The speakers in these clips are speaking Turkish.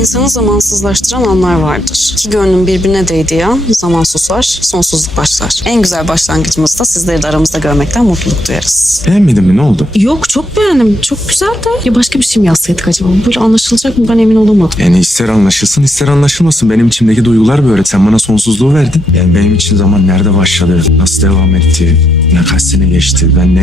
İnsanı zamansızlaştıran anlar vardır. İki gönlün birbirine değdiği an zaman susar, sonsuzluk başlar. En güzel başlangıcımızda sizleri de aramızda görmekten mutluluk duyarız. Beğenmedin mi ne oldu? Yok çok beğendim. Çok güzel de. Ya başka bir şey mi yazsaydık acaba? Böyle anlaşılacak mı ben emin olamadım. Yani ister anlaşılsın ister anlaşılmasın. Benim içimdeki duygular böyle. Sen bana sonsuzluğu verdin. Yani benim için zaman nerede başladı, nasıl devam etti, ne kaç sene geçti, ben ne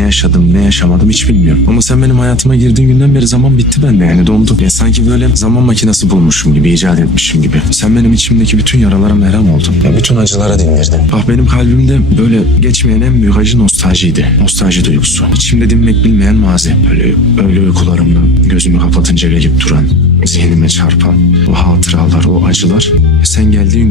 yaşadım, ne yaşamadım hiç bilmiyorum. Ama sen benim hayatıma girdiğin günden beri zaman bitti bende yani dondu. Ya sanki böyle zaman makinesi bulmuşum gibi, icat etmişim gibi. Sen benim içimdeki bütün yaralara merhem oldun. Ya bütün acılara dindirdin. Bak benim kalbimde böyle geçmeyen en büyük acı nostaljiydi. Nostalji duygusu. İçimde dinmek bilmeyen mazi. Böyle öyle uykularımda gözümü kapatınca gelip duran, zihnime çarpan o hatıralar, o acılar. Sen geldiğin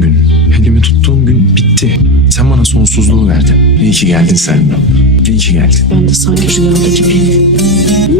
gün, bana sonsuzluğu verdin. İyi ki geldin Selma. İyi ki geldin. Ben de sanki rüyada gibiyim.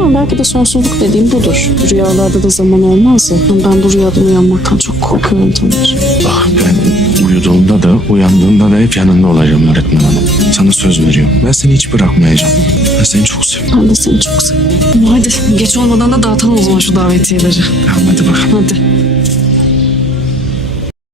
Ama belki de sonsuzluk dediğim budur. Rüyalarda da zaman olmaz ya. Ben bu rüyadan uyanmaktan çok korkuyorum Taner. Ah ben uyuduğumda da uyandığımda da hep yanında olacağım öğretmen hanım. Sana söz veriyorum. Ben seni hiç bırakmayacağım. Ben seni çok seviyorum. Ben de seni çok seviyorum. Hadi geç olmadan da dağıtalım o zaman şu davetiyeleri. Tamam hadi bakalım. Hadi.